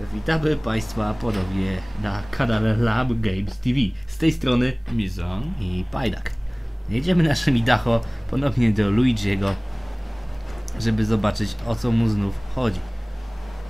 Witamy Państwa ponownie na kanale Lab Games TV. Z tej strony Mizan. i Pajdak. Jedziemy naszym Dacho ponownie do Luigiego, żeby zobaczyć o co mu znów chodzi.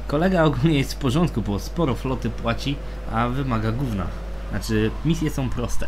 Kolega ogólnie jest w porządku, bo sporo floty płaci, a wymaga gówna. Znaczy, misje są proste.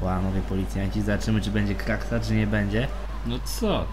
Panowie policjanci, zobaczymy czy będzie kraksa, czy nie będzie. No co?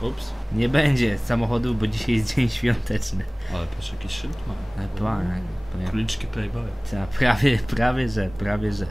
Ups. Nie będzie samochodów, bo dzisiaj jest dzień świąteczny. Ale patrz jaki szyld ma. Plan. Króliczki Playboy. Ta, prawie, prawie że, prawie że.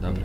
Dobra.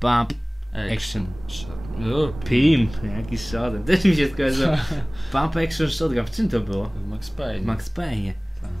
Bump, Action. Shot. O, pimp, jakiś shotgun. Też mi się skojarzyło. Pump action shotgun, w czym to było? Max Payne. W Max Payne. Some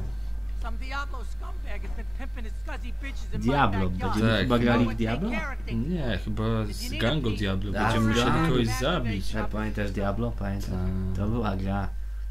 Diablo będziemy Tak. chyba grali w Diablo? Nie, chyba z gangu Diablo. A, Będziemy musieli gangu. kogoś zabić. A pamiętasz Diablo? Pamiętam. Tak. To była gra.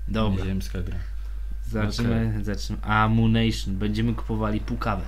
Dobra, Ziemska gra. zaczynamy, zaczynamy. Ammunition, będziemy kupowali pukawę.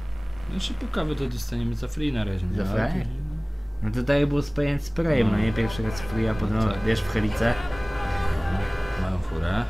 Znaczy po kawy to dostaniemy za free na razie. Za free? No. No to tak było z Pay and Sprayem, no No. nie? Pierwszy raz free, a potem No no, tak. wiesz w helice. Mają furę.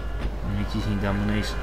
Nie ciśnij do ammunition.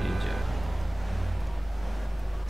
Idzie.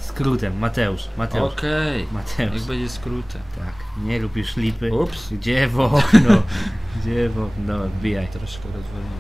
Skrótem, Mateusz, Mateusz. Okej. Mateusz. Jak będzie skrótem. Tak, nie już lipy. Ups. Gdzie w okno? Gdzie w okno? Dobra, wbijaj. Troszkę rozwaliłem.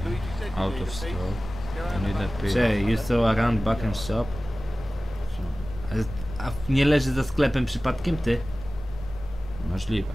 Okej. Out of stock. Cześć, you saw around back and shop? A, a nie leży za sklepem przypadkiem ty? Możliwe.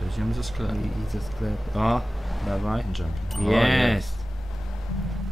To idziemy ze sklepu. I, i za sklep. O, dawaj. Jumping. O, Jest.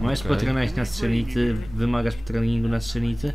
Możesz Okej. potrenować na strzelnicy? Wymagasz treningu na strzelnicy?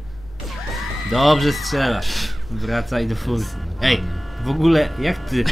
Dobrze strzelasz. Wracaj do full. Ej, w ogóle jak ty?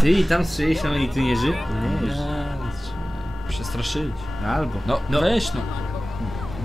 Ty i tam strzelisz tam i ty nie żyjesz? Nie, Nie, żyjesz. przestraszyli. Albo. No, no weź no.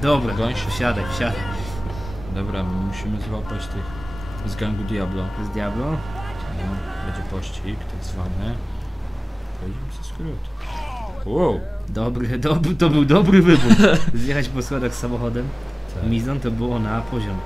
dobra, goń się. wsiadaj, wsiadaj. Dobra, my musimy złapać tych z gangu Diablo. Z Diablo? No, będzie pościg, tak zwany. Pojedziemy ze skrót. Wow. Dobry, dobry, to był dobry wybór. Zjechać po schodach samochodem. Tak. Mizon to było na poziom.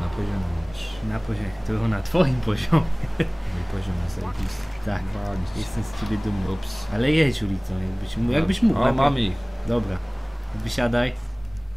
Na poziomie masz. Na poziomie. To było na twoim poziomie. Mój poziom jest zajebisty. Tak. Walić. Jestem z ciebie dumny. Ups. Ale jedź ulicą, jakbyś, mógł- jakbyś mógł. O, mam ich. Dobra. Wysiadaj.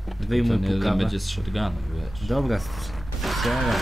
To Wyjmuj nie pukawę. będzie z wiesz. Dobra, strzelaj.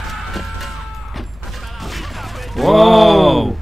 Wow!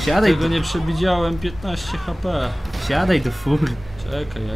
Wsiadaj, Tego do, nie przewidziałem, 15 HP. wsiadaj do fury. Czekaj, ja...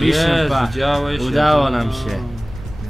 Mission Jest, widziałeś? Udało to- nam się.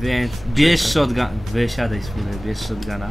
Więc bierz shotgun. Wysiadaj z fury, bierz shotguna.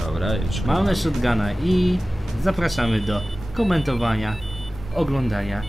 Dobra, już Mamy shotguna i zapraszamy do komentowania, oglądania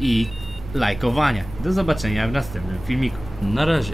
i lajkowania. Do zobaczenia w następnym filmiku. Na razie.